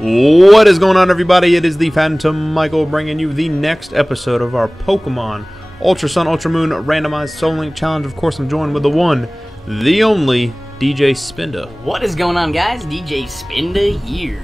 What is going on, everybody? It is the Phantom Michael bringing you the next episode of our Pokemon Ultra Sun Ultra Moon Randomized Soul Link Challenge. Of course, I'm joined with the one, the only DJ Spinda. What is going on, guys? DJ Spinda here.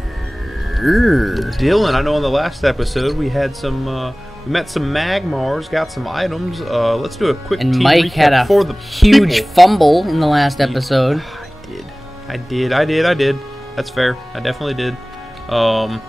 Dylan, I know on the last episode we had some, uh, we met some Magmars, got some items. Uh, let's do a quick And Mike recap had a for the huge people. fumble in the last episode. I did. I did. I did. I did. That's fair. I definitely did. Um,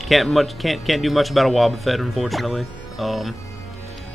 can't much. Can't can't do much about a Wobbuffet, unfortunately. Um,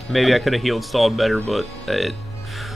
maybe I could have healed stalled better, but it,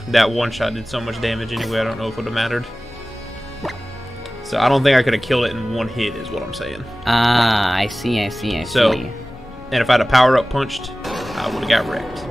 that one shot did so much damage anyway. I don't know if it would have mattered. So I don't think I could have killed it in one hit, is what I'm saying. Ah, I see, I see, I So- see. And if I had a power up punched, I would have got wrecked.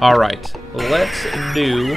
All right, let's do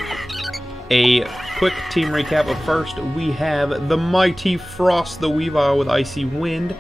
a quick team recap. But first, we have the mighty Frost the Weavile with Icy Wind,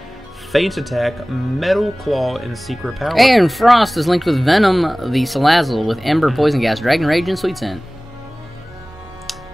Feint Attack, Metal Claw, and Secret Power. And Frost is linked with Venom, the Salazzle, with Ember, Poison Gas, Dragon Rage, and Sweet Scent.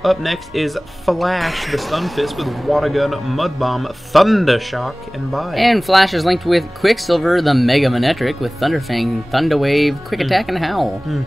Up next is Flash the Stunfisk with Water Gun, Mud Bomb, Thunder Shock, and Bite. And Flash is linked with Quicksilver, the Mega Manectric, with Thunderfang, Thunder Wave, Quick hmm. Attack, and Howl. Hmm.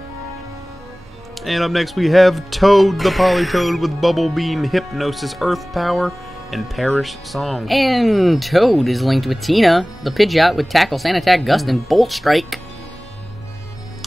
And up next we have Toad the Politoed with Bubble Beam, Hypnosis, Earth Power, and Perish Song. And Toad is linked with Tina, the Pidgeot, with Tackle, Sand Attack, Gust, and Bolt Strike.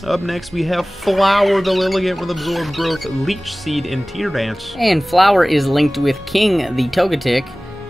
Up next, we have Flower the Lilligant with Absorb Growth, Leech Seed, and Teeter Dance. And Flower is linked with King, the Togetic,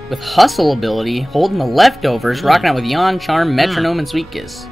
with Hustle ability, holding the leftovers, hmm. rocking out with Yawn, Charm, hmm. Metronome, and Sweet Kiss.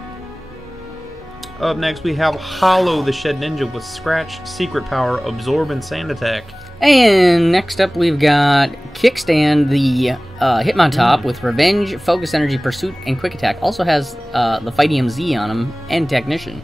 Up next, we have Hollow the Shedinja with Scratch, Secret Power, Absorb, and Sand Attack. And next up, we've got Kickstand, the uh, Hitmontop, with Revenge, Focus Energy, Pursuit, and Quick Attack. Also has uh, the Fightium Z on him, and Technician.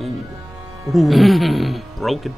Ooh. Broken.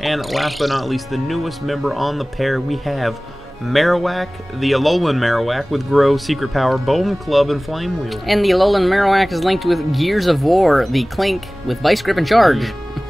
And last but not least, the newest member on the pair, we have Marowak, the Alolan Marowak with Grow, Secret Power, Bone Club, and Flame Wheel. And the Alolan Marowak is linked with Gears of War, the Klink, with Vice Grip and Charge. Mm.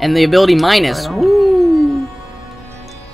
and the ability Minus. Right. Woo!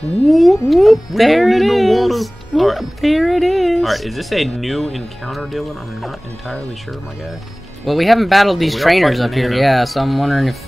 Whoop, whoop. There don't it need no water. is. All Whoop, right. There it is. All right, is this a new encounter, Dylan? I'm not entirely sure, my guy. Well, we haven't battled these We trainers up here, Nana. yeah, so I'm wondering if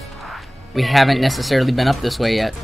we haven't necessarily been up this way yet.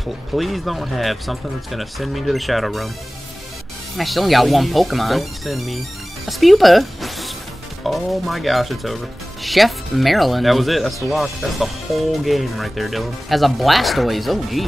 Pl- please don't have something that's gonna send me to the Shadow Realm. I still only got one Pokemon. Don't send me. A Spupa. Oh my gosh, it's over. Chef Maryland That was it. That's the lock. That's the whole game right there, Dylan. has a Blastoise. Oh, jeez.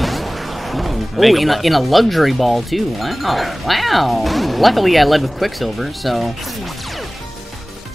Ooh, Oh, in a, in a luxury ball, too. Wow. Wow. Luckily, I led with Quicksilver, so...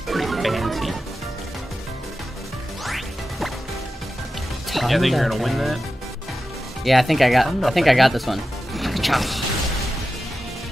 pretty fancy. Yeah, I think you're gonna win that. Yeah, I think I got. I think I got this one.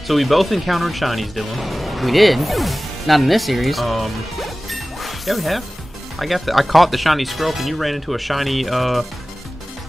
So we both encountered shinies, Dylan. We did. Not in this series. Um, yeah, we have. I got the. I caught the shiny Scrope, and you ran into a shiny uh, uh,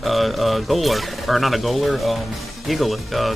uh, Goler, or not a Goler, um, Gigalith. Uh,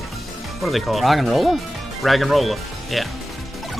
what do they call it? Rock and Rolla? Roggenrola. Yeah.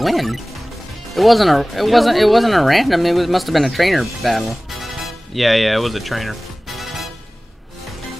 When? It wasn't a. It wasn't. It wasn't a random. It was, must have been a trainer battle. Yeah, yeah, it was a trainer.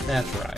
That's right.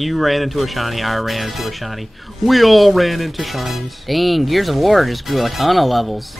You ran into a shiny, I ran into a shiny. We all ran into shinies. Dang, Gears of War just grew a ton of levels.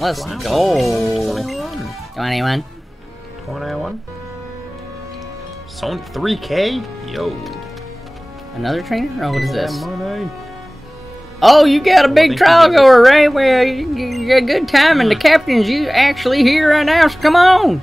Let's Wow. go. 21. 21. 21. So 3K? Yo. Another trainer? Oh, what is this? money. Oh, you got a big think trial goer, right? Well, you, you got a good time, and the Hmm. captain's you actually here right now, so come on.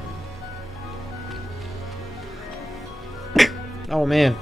Oh man.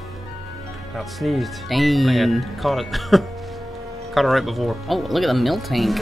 Got sneezed. I Dang. had caught it. caught it right before. Oh, look at the milk tank.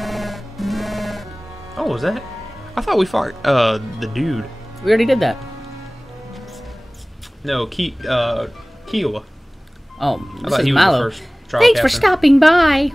Oh, was that? I thought we fought uh the dude. We already did that. No, Ki uh Kiawe. Oh, I this thought is he was Milo. the first trial Thanks for stopping by.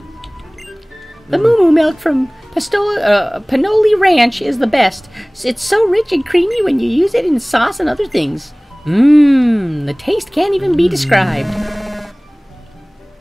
The Moo Moo milk from Pasto- uh, Panoli Ranch is the best. It's so rich and creamy when you use it in sauce and other things. Mmm, the taste can't even be described.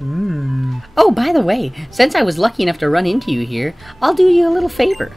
Mmm. Oh, by the way, since I was lucky enough to run into you here, I'll do you a little favor.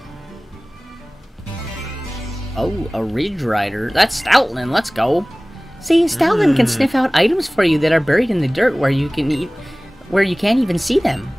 Oh, a Ridge Rider. That's Stoutland. Let's go. See, Stoutland can mm. sniff out items for you that are buried in the dirt where you can eat, where you can't even see them.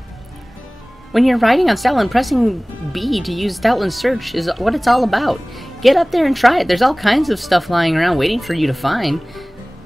When you're riding on Stoutland, pressing B to use Stoutland search is what it's all about. Get up there and try it. There's all kinds of stuff lying around waiting for you to find.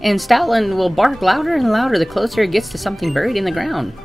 And Stoutland will bark louder and louder the closer it gets to something buried in the ground.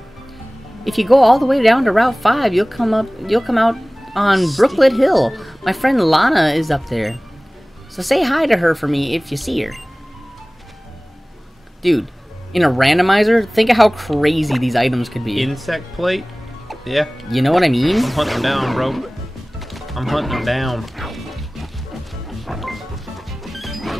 If you go all the way down to Route 5, you'll come up you'll come out on Brooklet Hill. My friend Lana is up there. So say hi to her for me if you see her. Dude, in a randomizer, think of how crazy these items could be. Insect plate? Yeah, you know what I mean? I'm hunting them down, bro. I'm hunting them down.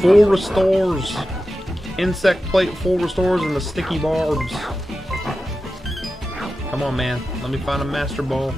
Full restores. Insect plate full restores and the sticky barbs. Come on, man. Let me find a master ball.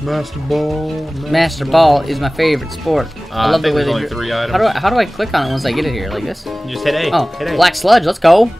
Master ball. Master ball is my favorite sport. I Uh, love I think the way there's three items. How do I how do I click on it once I get it here like this? You just hit A. Oh, hit A. black sludge. Let's go.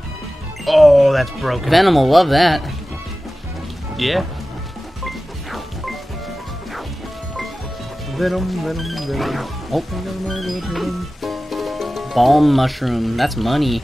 Oh, that's broken. Venom will love that. Yeah. Venom, venom, venom. Oh, balm mushroom. That's money.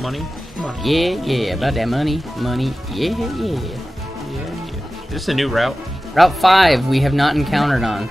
Money, money. Yeah, yeah. About that money, money. Yeah, yeah. Yeah, yeah. This is a new route. Route five we have not encountered on,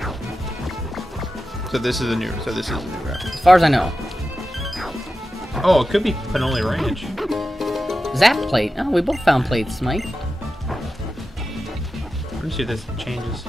So this is a new. So this is a new route. as far as I know. Oh, it could be Panoli Ranch. Zap plate. Oh, we both found plates, Mike. Let me see if this changes.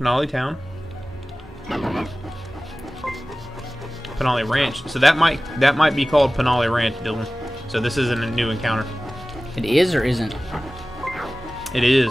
Panoli Town. Panoli Ranch. So that might that might be called Panoli Ranch, Dylan. So this isn't a new encounter. It is or isn't? It is.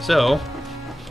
So,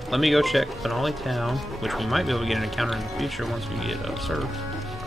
let me go check Panoli Town, which we might be able to get an encounter in the future once we get a surf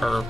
or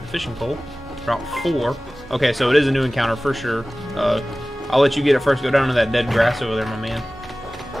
the fishing pole. Route four. Okay, so it is a new encounter for sure. Uh, I'll let you get it first. Go down to that dead grass over there, my man.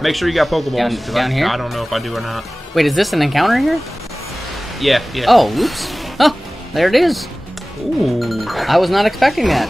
Make sure you got Pokeballs. Down- down I, here? I don't know if I do or not. Wait, is this an encounter here? Yeah, yeah. Oh, oops. Huh, there it is. Ooh, I was not expecting that.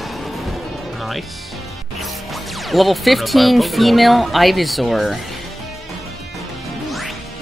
nice. Level if I have 15 female Ivysaur.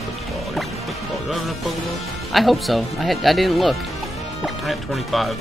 Pokeball. Pokeball. Do I have enough Pokeballs? I hope so. I had, I didn't look. I had 25.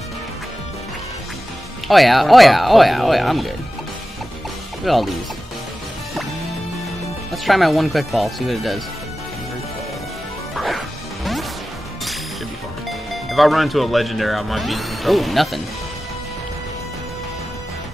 Oh yeah, What oh about yeah, oh yeah, oh yeah, I'm good. Look at all these. Let's try my one quick ball, see what it does. Should be fine. If I run into a legendary, I might be in some trouble. Oh, nothing.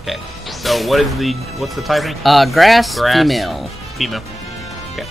Okay. So what is the what's the typing? Uh, grass, Grass. female. Female. Okay.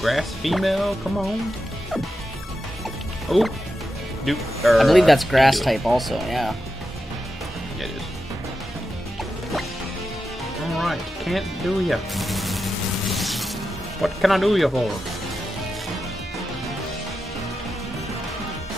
Grass female. Come on. Oh. Dude. I believe that's grass type. type also, yeah. Yeah, it is. All right. Can't do ya. What can I do ya for?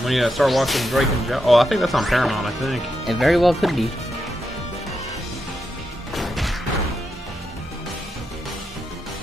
When you start watching Drake and Josh. Oh, I think that's on Paramount. I think. It very well could be.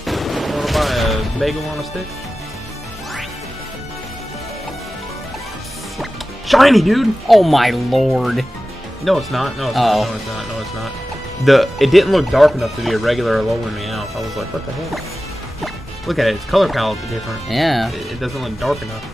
Want to buy a bagel on a stick? Shiny, dude. Oh my lord. No, it's not. No, it's Oh. not. No, it's not. No, it's not. The it didn't look dark enough to be a regular Alolan Meowth. I was like, what the heck? Look at it. Its color palette's different. Yeah. It, it doesn't look dark enough.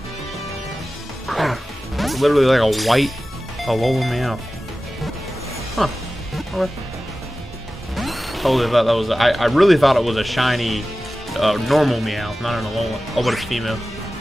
It's literally like a white Alolan Meowth. Huh. Okay. Totally thought that was. A, I I really thought it was a shiny, uh, normal Meowth, not an Alolan. Oh, but it's female.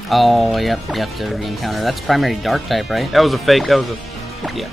Oh, yep, you have to re-encounter. That's primary dark type, right? That was a fake. That was a. Yeah.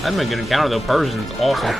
That'd been a good encounter though. Persian's awesome.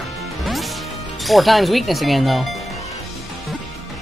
Four times weakness again, though.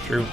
True.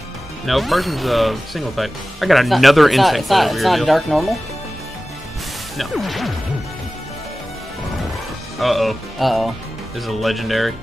No, Persian's a single type. I got It's not- another it's not, insect it's not, it's not dark normal? No. Uh oh. Uh-oh. This is a legendary.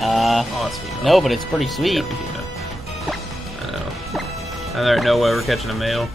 Uh, Oh, it's no, but it's pretty sweet. Yeah. I know. There ain't no way we're catching a male.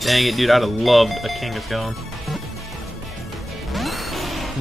Dang it, dude! I'd have loved a Kangaskhan.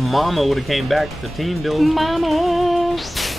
Mama would have came back to the team, Dylan. Mama,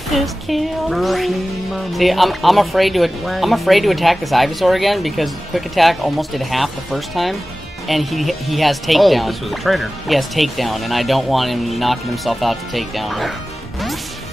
just kill Rocking. See, I'm, I'm afraid to I'm afraid to attack this Ivysaur again because quick attack almost did half the first time, and he he has takedown. Oh, takedown. this was a trainer. he has takedown, and I don't want him knocking himself out to takedown.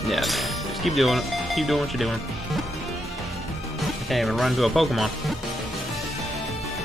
Yeah. Just keep doing it. Keep doing what you're doing. I can't even run to a Pokemon.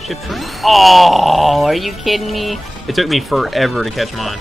Ship tree. Oh, are you kidding me? It took me forever to catch mine.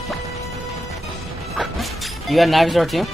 You got an Ivysaur too?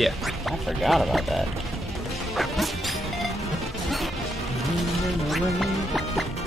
Yeah. I forgot about that.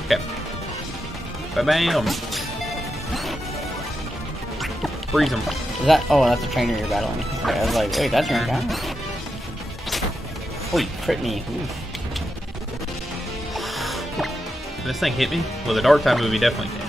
Okay. Ba-bam. Freeze him. Is that? Oh, that's a trainer you're battling. Okay, I was like, wait, that's your guy. Oh, you crit me. Oof. This thing hit me? Well, the Dark Time movie definitely can.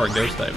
Or a ghost type.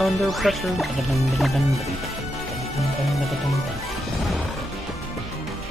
Under pressure.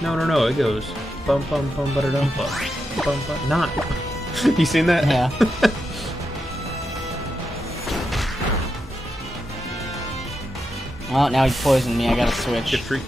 No, no, no. It goes bum bum bum butter dum bum bum bum. Not. you seen that? Yeah. Oh, now he poisoned me. I gotta switch. Chip treat.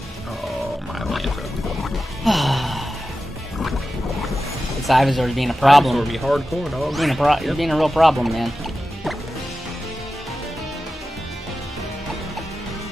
Ivysaur being a problem. Would be hardcore, dog. Being a pro Yep. being a real problem, man.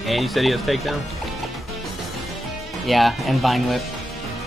And you said he has takedown. Yeah, and Vine Whip.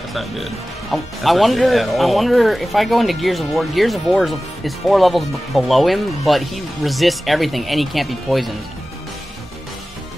That's not good. I, not I wonder. I wonder if I go into Gears of War. Gears of War is, is four levels b- below him, but he resists everything, and he can't be poisoned.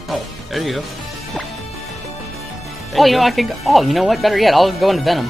Oh, there you go. Oh, there oh, you know, go. I could. Go, oh, you know what? Better yet, I'll go into Venom.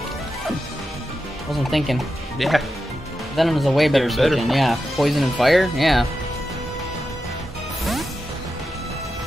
Wasn't thinking. Yeah. Venom is a way better Even better. switch in. Yeah, poison and fire. Yeah.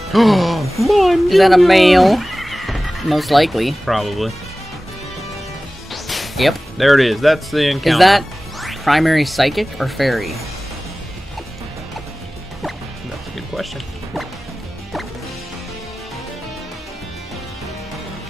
Is that a male? Most likely. Probably. Yep. There it is. That's the encounter. Is that primary psychic or fairy? That's a good question.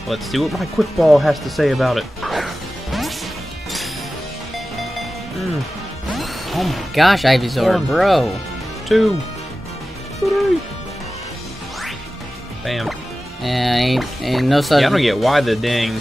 Let's see what my quick ball has to say about it. Oh my gosh, Ivysaur, One. bro. Two. Three. Bam. Yeah, ain't, ain't no such. Yeah, I don't get why the dang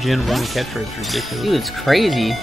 Gen 1 catch rate's ridiculous. Dude, it's crazy.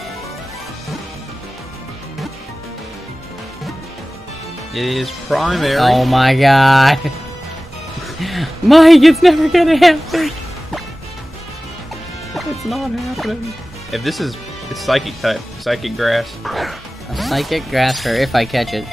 It is primary. Oh my god. Mike, it's never gonna happen. It's not happening. If this is it's psychic type, psychic grass. A psychic grasper if I catch it.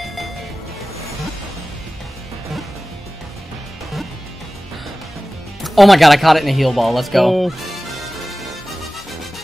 Oh my god, I caught it in a heal ball. Let's go. Oh.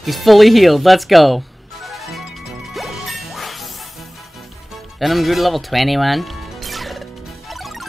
He's fully healed. Let's go. Venom grew to level 21.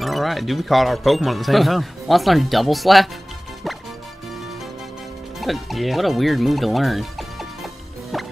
All right, dude, we caught our Pokemon at the same time. Wants to learn double slap? What a, Yeah. what a weird move to learn.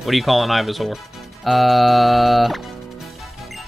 What do you call an Ivysaur? Uh,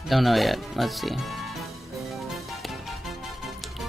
don't know yet. Let's see.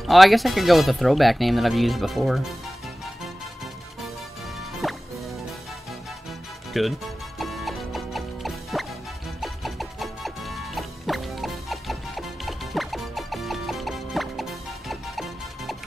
Oh, I guess I could go with a throwback name that I've used before. Good.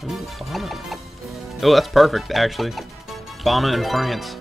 Ooh, Oh, that's perfect, actually. Fauna in France.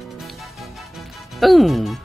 Boom!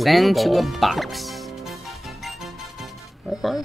Send to a box. Okay.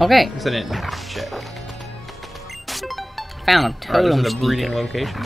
Okay, Incident check. found totem this is a breeding speaker. location.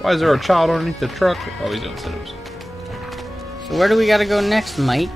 Why is there a child underneath the truck? Oh, he's doing sit-ups. So where do we gotta go next, Mike?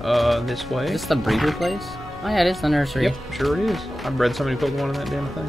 Uh, this way. Is this the breeder place? Oh yeah, it is the nursery. Yep, sure it is. I've bred so many Pokemon in that damn thing.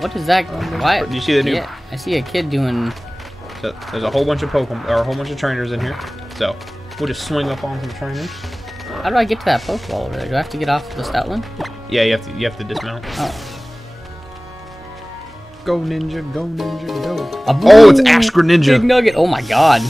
What is that? Why? Do you see the new- Yeah, I see a kid doing. So there's a whole bunch of Pokemon, or a whole bunch of trainers in here. So we'll just swing up on some trainers. How do I get to that Pokeball over there? Do I have to get off the stout one? Yeah, you have to you have to dismount. Oh. Go ninja, go ninja, go. A Oh, it's boom! Ashgra Big Nugget. Oh my god.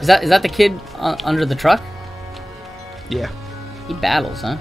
Is that is that the kid uh, under the truck? Yeah, He battles, huh?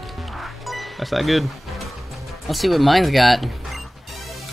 that's not good. Let's see what mine's got.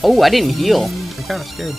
Oh, I didn't heal. I'm kind of scared.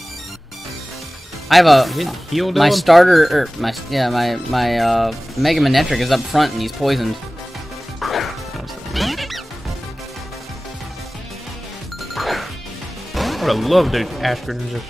I have a my starter or my yeah my my uh Mega Manectric is up front and he's poisoned. I it's not good. would have loved the Ash Greninja.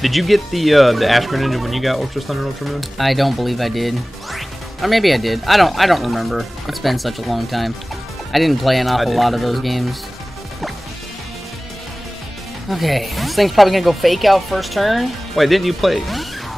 Did you get the uh, the Ash Greninja when you got Ultra Sun and Ultra Moon? I don't believe I did. Or maybe I did. I don't I don't remember. It's been such a long time. I didn't play an awful lot of those games. Okay, this thing's probably gonna go fake out first turn. Wait, didn't you play?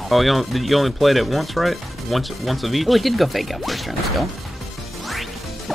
Oh, you only, you only played it once, right? Once once of each. Oh, it did go fake out first turn. Let's go.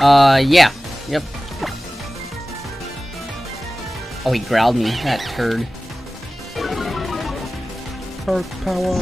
Uh, yeah. Yep. Oh, he growled me. That turd. Earth power.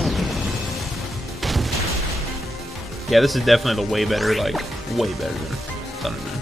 Yeah, this is definitely the way better, like way better than Sun and Moon.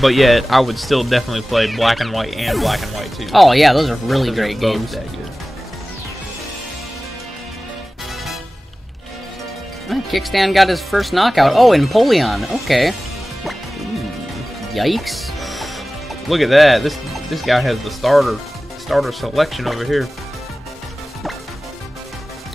But yet, I would still definitely play Black and White and Black and White too. Oh yeah, those are really great games. That good. Ah, Kickstand got his first knockout. Oh, Empoleon. Okay. Ooh, yikes. Look at that. This this guy has the starter starter selection over here.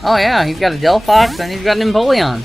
Oh yeah, he's got a Delphox and he's got an Empoleon.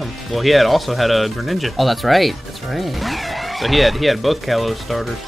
Bam. Well, he had also had a Greninja, Oh, that's right. That's right. so he had he had both Kalos starters.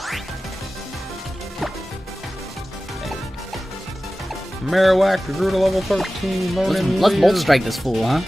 Marowak grew to level 13. Let's, let's bolt strike this fool, huh?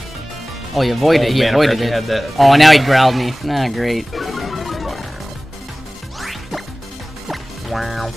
Oh, he avoided Oh, it. He man, avoided it. had that. Oh, now he growled me. Nah, great. Wow.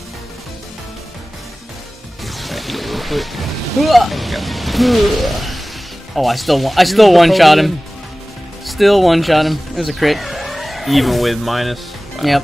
Oh, I still, I still one shot him. Still one shot him. It was a crit. Even with minus. Wow. Yep.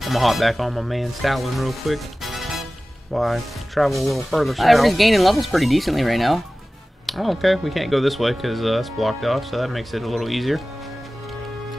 I'm gonna hop back on my man Stoutland real quick. Why travel a little further south? Everybody's gaining levels pretty decently right now. Oh, okay. We can't go this way because uh, that's blocked off, so that makes it a little easier.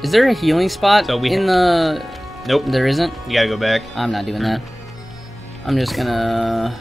Is there a healing spot So we in the? Nope. There isn't. You gotta go back. I'm not doing that. I'm just gonna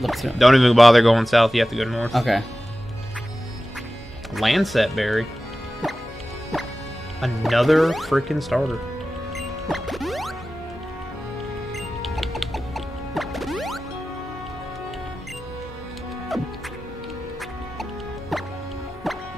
look through. Don't even bother going south. You have to go north. Okay. Lansat Berry. Another freaking starter.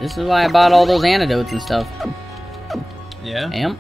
This is why I bought all those antidotes and stuff. Yeah. Am.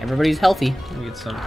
Everybody's healthy. Let me get some.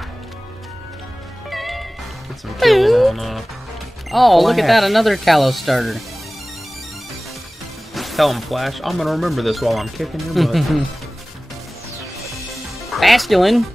Get some kills on. Uh, Oh, look at that, another Kalos starter. Tell him Flash. I'm gonna remember this while I'm kicking your butt. Basculin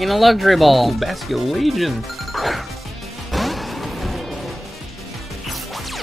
in a luxury Ooh, ball. Basculegion.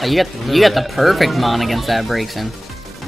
Oh, you got the, you Remember got the perfect mon against that Braixen.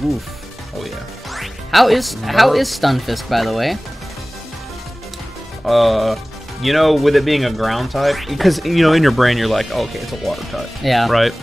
Oof. Oh yeah. How is how Merc. Stunfisk by the way? Uh, you know, with it being a ground type, because you know in your brain you're like, okay, it's a water type, Yeah. right?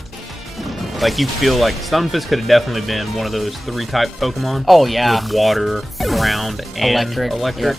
Like you feel like Stunfisk could have definitely been one of those three type Pokemon. Oh yeah. With water, ground, and Electric, electric.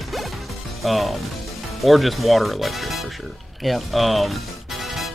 Um, or just water electric for sure. Yeah. Um,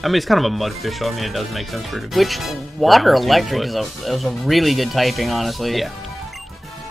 I mean it's kind of a mudfish. I mean it does make sense for it to be. Which water electric but- is a is a really good typing, honestly. yeah,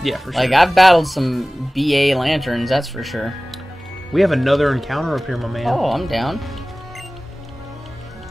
yeah, for sure. Like I've battled some BA Lanturns, that's for sure. we have another encounter up here, my man. Oh, I'm down.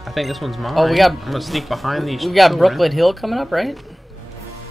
I think this one's mine. Oh, we got- I'm gonna sneak behind these. We got children. Brooklet Hill coming up, right?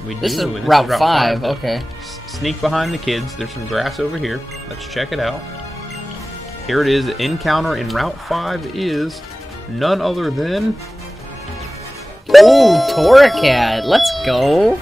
We This do, is and Route Five. though. Okay. Sneak behind the kids. There's some grass over here. Let's check it out. Here it is. Encounter in Route 5 is none other than... Ooh, Torracat. Let's go.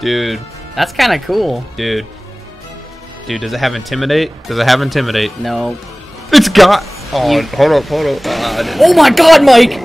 Dude, That's kind of cool. dude. Dude, does it have Intimidate? Does it have Intimidate? No. It's got... Oh, You- hold up, hold up. Uh, Oh my God, Mike!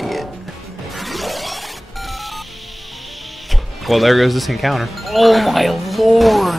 well, there goes this encounter. Oh my lord!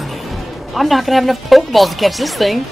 I'm not gonna have enough Pokeballs to catch this thing.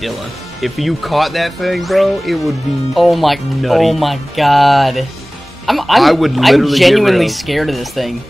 Dylan. If you caught that thing, bro, it would be... Oh my! Nutty. Oh my God! I'm I'm I would I'm literally get rid genuinely of- scared of this thing.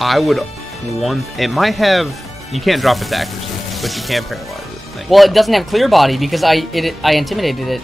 I would... One... It might have... You can't drop its accuracy, but you can paralyze Thank Well, it doesn't have clear body because I it I intimidated it.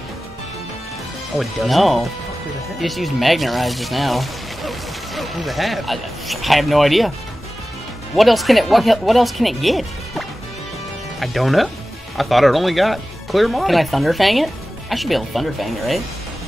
Oh, it doesn't? No. What the fuck does it? You just used Magnet Rise just now. What does it have? I, I have no idea. What else can it? What what else can it get? I don't know. I thought it only got clear mind. Can I Thunderfang it? I should be able to Thunderfang it, right?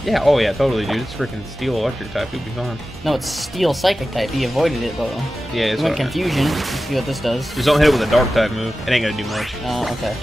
Yeah, oh yeah, totally, dude. It's freaking steel electric type. You'll be fine. No, it's steel psychic type. He avoided it though. Yeah, it's went confusion. Let's see what this does. Just don't hit it with a dark type move. It ain't gonna do much. Oh, okay.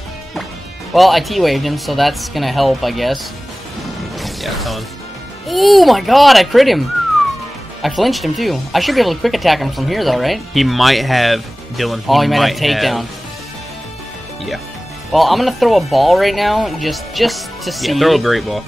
Well, I T-waved him, so that's gonna help, I guess. Yeah, it's on. Oh my god, I crit him! I flinched him too. I should be able to quick attack him from here though, right? He might have Dylan. Oh, he oh, he might, have takedown. Yeah. Well, I'm gonna throw a ball right now, just just to see. Yeah, throw a great ball.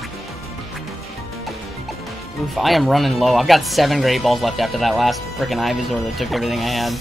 Oof, I am running low. I've got seven great balls left after that last freaking Ivysaur that took everything I had.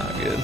Not good.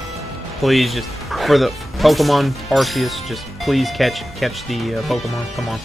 Please just for the Pokemon Arceus, just please catch catch the uh, Pokemon. Come on,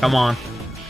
come on,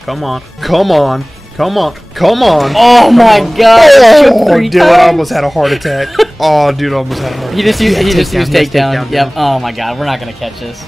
come on, come on, come on, come on. Oh my god! I shook Oh, three dude, I almost had a heart attack. oh, dude, I almost had a heart attack. He just used, he just takedown, used takedown. takedown, Yep. Oh my god, we're not gonna catch this.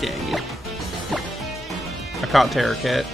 Dang it. I caught Torracat.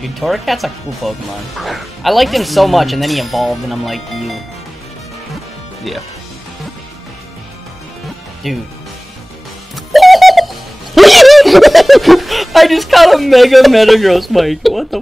Dude, Torracat's a cool Pokemon. I liked him so much, and then he evolved, and I'm like, you, Yeah. dude. I just caught a Mega Metagross, Mike. What the?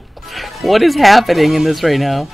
What is happening in this right now?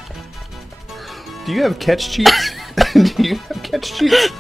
Do you have catch cheats? Do you have catch cheats?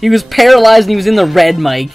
He was paralyzed and he was in the red, Mike.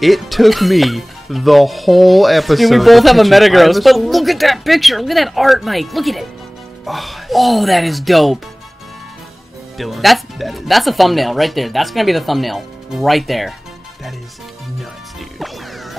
It took me the whole episode. Dude, we both have a Metagross, but look at that picture. Look at that art, Mike. Look at it. Ah, oh, that is dope. Dylan, That's that is that's a thumbnail right there. That's gonna be the thumbnail right there. that is nuts, dude.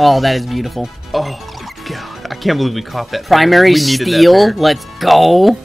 Oh, that is beautiful. Oh god, I can't believe we caught that. pair. Primary steel. Let's go.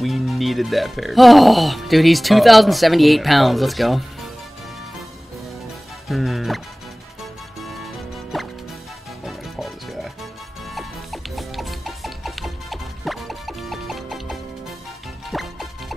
We needed that pair. Oh, dude, he's 2,078 Oh, pounds. Let's go. Hmm. I'm gonna call this guy.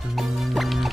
Hmm.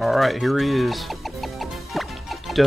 All right, here he is.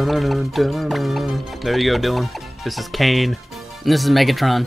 There you go, Dylan. This is Kane, And this is Megatron.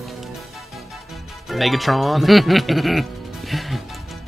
Megatron.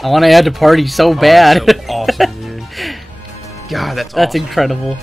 I want to add to party so Oh, bad. so awesome, dude. God, that's That's awesome. incredible.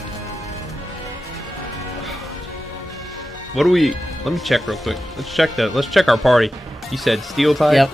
What do we? Let me check real quick. Let's check the. Let's check our party. You said steel type. Yep.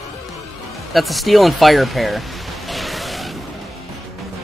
That's a steel and fire pair.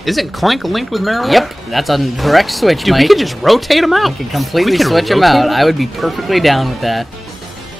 Isn't Clank linked with Marowak? Yep, that's a direct switch, Dude, we could just rotate them out. We can completely we can switch them out. them? I would be perfectly down with that.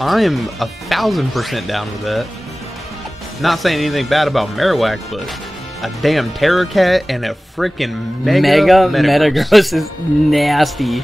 I am a thousand percent down with that. Not saying anything bad about Marowak, but a damn Torracat and a freaking Mega, Mega Metagross. Metagross is nasty.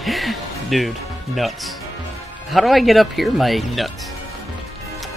Dude, nuts. How do I get up here, Mike? Nuts.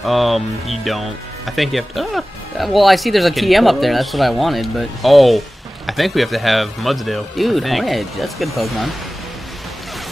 Um, you don't. I think you have to. Uh, Well, I see there's a TM up there. That's what I wanted, but Oh, I think we have to have Mudsdale. dude. Hedge, that's a good Pokemon.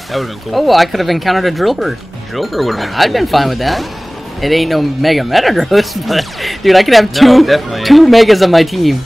that would have been cool. Oh, I could have encountered a Drillbur. Joker would have been. I'd cool, been fine with that. It ain't no Mega Metagross, but dude, I could have No, two definitely two Megas on my team.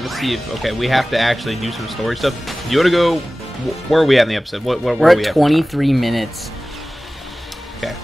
Let's see if okay, we have to actually do some story stuff. Do you want to go? Where are we at in the episode? What, what, where We're are we at at? 23 minutes. Okay,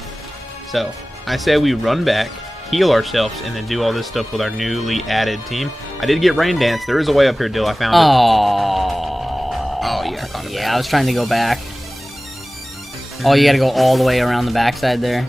so I say we run back, heal ourselves, and then do all this stuff with our newly added team. I did get rain dance. There is a way up here, Dill. I found it. Oh. Oh yeah, I caught it. Yeah, I was trying to go back. Mm-hmm. Oh, you gotta go all the way around the backside there.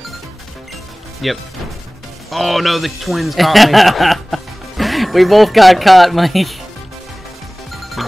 Yep. Oh no, the twins caught me. We both got caught, Mike. we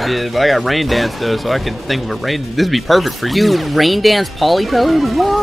did, but I got rain dance though, so I can think of a rain. This would be perfect for you. Dude, Rain Dance Politoed? What?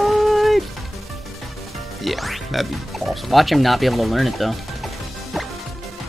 Yeah, that'd be awesome. Watch him not be able to learn it, though.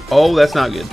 Oh, that's not good.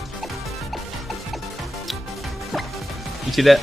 You see that?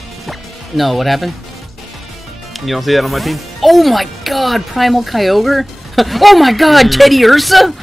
No, what happened? You don't see that on my team? Oh my god, Primal Kyogre? oh my god, Mm. Teddiursa?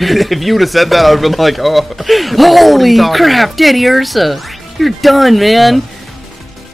if you would have said that, I would have been like, oh. Holy What are you talking crap, about? Teddiursa! You're done, man!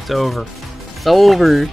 It's over. It's over.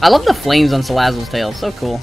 I love the flames on Salazzle's tail. So cool.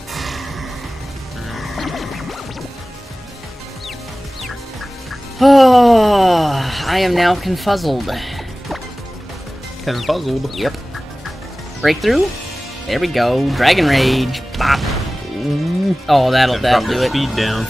Oh, I am now confuzzled. Confuzzled. Yep. Breakthrough? There we go. Dragon Rage. Bop. Ooh. Oh, that'll, that'll do it. speed down.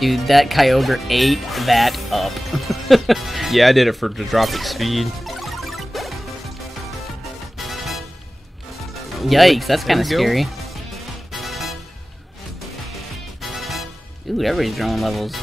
Dude, that Kyogre ate that up. Yeah, I did it for to drop its speed. Yikes, that's kind of scary. Ooh, everybody's drawing levels.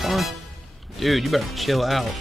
Dude, you better chill out.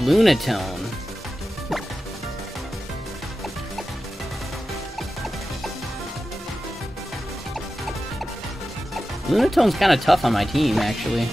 Lunatone. Lunatone's kind of tough on my team, actually.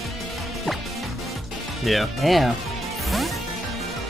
Yeah, Yeah.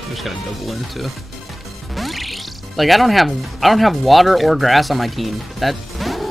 I'm just gonna double into. Like I don't have I don't have water or grass on my team. That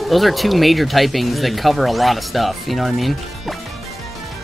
those are two major typings that hmm. cover a lot of stuff. You know what I mean?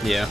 Yeah.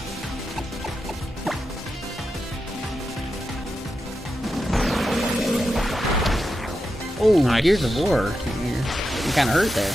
Oh, Nice. Gears of War. You're, you kind of hurt there.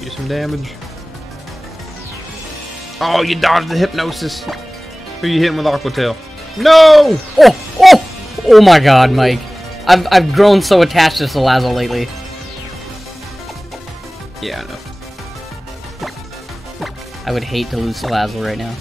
Do some damage. Oh, you dodged the hypnosis. Who are you hitting with Aqua Tail? No! Oh, oh, oh my God, Mike. I've I've grown so attached to Salazzle lately. Yeah, I know. I would hate to lose Salazzle right now.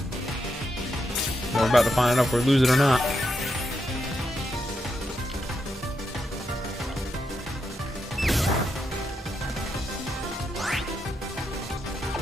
We're about to find out if we lose it or not.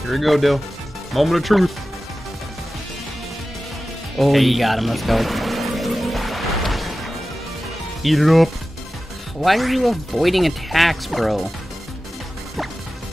Here we go, Dill. Moment of truth. Oh, Hey. you got him. Let's go. Eat it up. Why are you avoiding attacks, bro?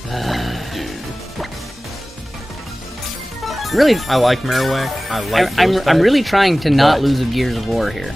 really, I like Marowak. I like. I, I'm, I'm really trying to not but- lose a Gears of War here.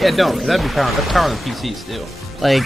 Yeah, don't, because that'd be power. That's power on the PC still. Like,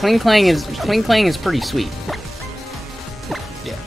Klinklang is Klinklang is pretty sweet. Yeah.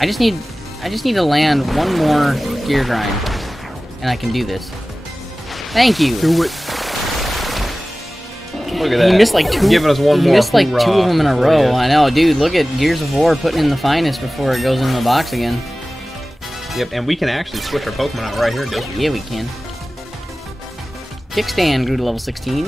I just need I just need to land one more gear grind, and I can do this. Thank you. Do it. Look at that. He missed like two. Giving us one he more. missed like two of them in a for row. you. I know, dude. Look at Gears of War putting in the finest before it goes in the box again. Yep, and we can actually switch our Pokemon out right here, Dill. Yeah, we can. Kickstand grew to level 16.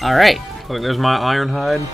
All right. Look, there's my Ironhide.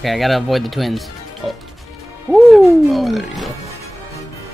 Okay, I gotta avoid the twins. Oh, Woo! oh, there you go.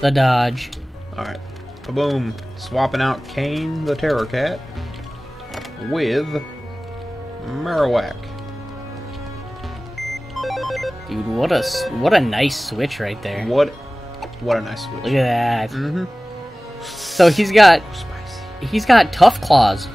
The dodge. All right, boom. Swapping out Kane the Torracat with Marowak. Dude, what a what a nice switch right there. What? What a nice switch. Look at that. Mm-hmm. So he's got Spicy. he's got tough claws.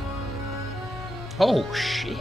Oh shit.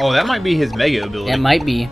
Oh, that might be his Mega ability. It might be.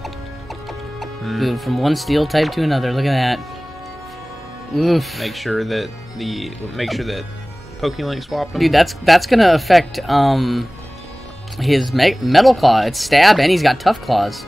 Mm. Dude, from one steel type to another. Look at that. Oof. Make sure that the make sure that Pokélink swapped him. Dude, that's that's gonna affect um his me- metal claw. It's stab and he's got tough claws.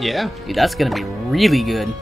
yeah. Dude, that's gonna be really good.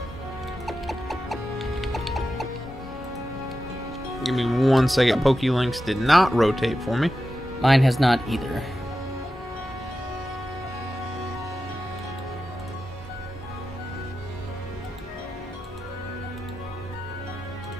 Give me one second. Pokelinks did not rotate for me. Mine has not either.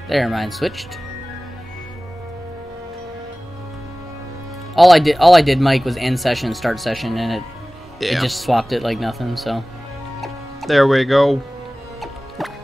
There, mine switched. All I did, all I did, Mike, was end session, start session, and it, Yeah. it just swapped it like nothing. So, There we go.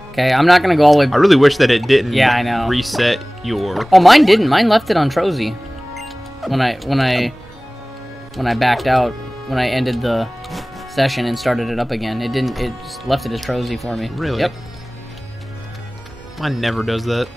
okay, I'm not gonna go all the way. I really wish that it didn't. Yeah, I know. Reset your. Oh, mine didn't. Mine left it on Trozy. When I when I when I backed out, when I ended the session and started it up again, it didn't. It just left it as Trozy for me. Really? Yep. Mine never does that.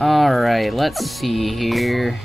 All right. Let's see here.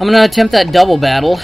I'm gonna attempt that double battle.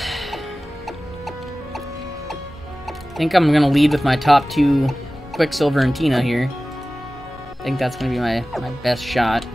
I think I'm gonna lead with my top two, Quicksilver and Tina here. I think that's gonna be my my best shot.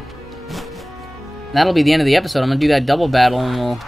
That'll be the end of the episode. I'm gonna do that double battle and we'll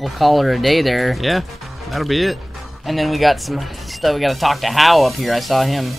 we'll call her a day there. Yeah, that'll be it. And then we got some stuff. We got to talk to Hau up here. I saw him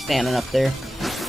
standing up there.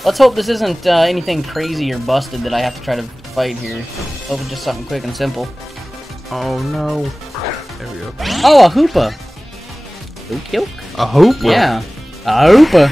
Let's hope this isn't uh, anything crazy or busted that I have to try to fight here. Hope it's just something quick and simple. Oh no. There we go. Oh, a Hoopa. Ook yoke? A hoopa? Yeah. A Hoopa.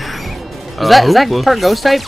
Is that, is that Hoopa. part ghost type?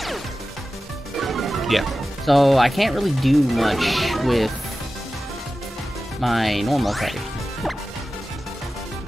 Yeah. So I can't really do much with my normal type.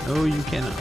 No, you cannot.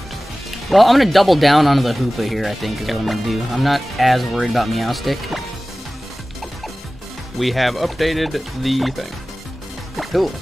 Well, I'm gonna double down onto the Hoopa here. I think is what I'm gonna do. I'm not as worried about Meowstic. We have updated the thing. Cool.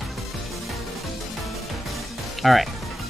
All right.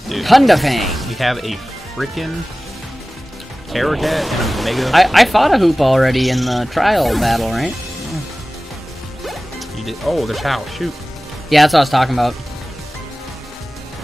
Dude, Thunderfang. we have a freaking Torracat and a Mega. I, I fought a Hoopa already in the trial battle, right? you did. Oh, there's Hau. Shoot. Yeah, that's what I was talking about.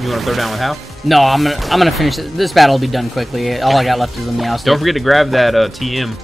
You want to throw down with Hau? No, I'm gonna I'm gonna finish it. This battle will be done quickly. All I got left is the Meowstic. Don't forget to grab that uh, TM.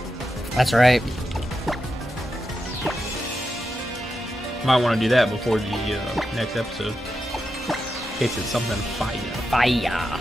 That's right. Might want to do that before the uh, next episode. In case it's something fire. Fire.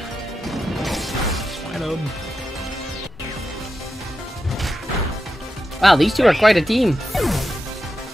Wow, these two are quite a team.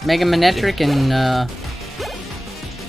Mega Manectric and uh,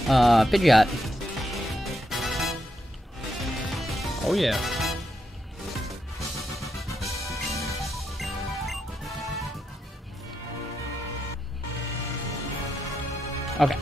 uh, Pidgeot. Oh yeah. Okay.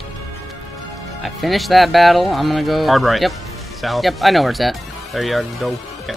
I finished that battle. I'm gonna go. Hard right. Yep. South. Yep. I know where it's at. There you are. Go. Okay.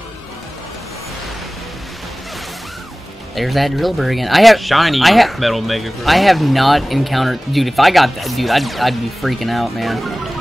There's that Drillbur again. I have. Shiny I ha- metal Mega. I have not encountered, dude. If I got that, dude, I'd, I'd be freaking out, man.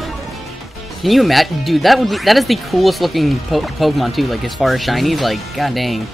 Can you imagine, dude? That would be that is the coolest looking po Pokemon too. Like as far as shinies, like god dang,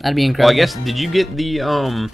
that'd be Well, incredible. I guess did you get the um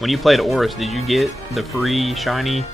when you played ORAS? Did you get the free shiny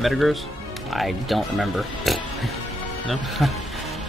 Metagross? I don't remember. No.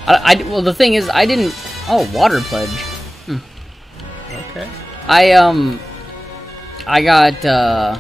I, I well, the thing is, I didn't. Oh, Water Pledge. Okay. I um, I got uh,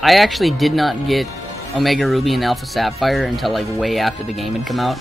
I actually did not get Omega Ruby and Alpha Sapphire until like way after the game had come out,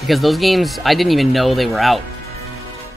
because those games I didn't even know they were out.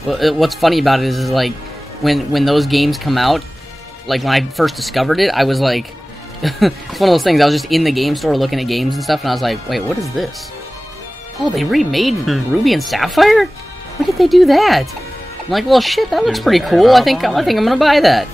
Uh, What's funny about it is, is like when when those games come out, like when I first discovered it, I was like, it's one of those things. I was just in the game store looking at games and stuff, and I was like, wait, what is this? Oh, they remade Ruby and Sapphire. When did they do that? I'm like, well, shit, that looks There's pretty cool. I'll think I think I'm gonna buy that.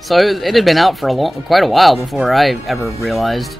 So it, it had been out for a long, quite a while before I ever realized.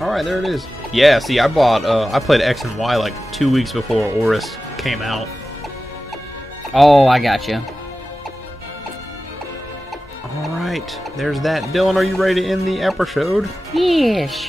All right, there it is. Yeah. See, I bought. Uh, I played X and Y like two weeks before ORAS came out. Oh, I got you. All right. There's that. Dylan, are you ready to end the episode? Yes.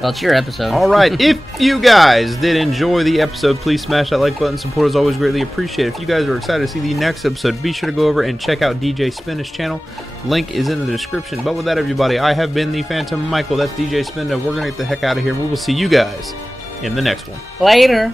Well, it's your episode. All right. if you guys did enjoy the episode, please smash that like button. Support is always greatly appreciated. If you guys are excited to see the next episode, be sure to go over and check out DJ Spinda's channel. Link is in the description. But with that, everybody, I have been the Phantom Michael. That's DJ Spinner. We're going to get the heck out of here. We will see you guys in the next one. Later.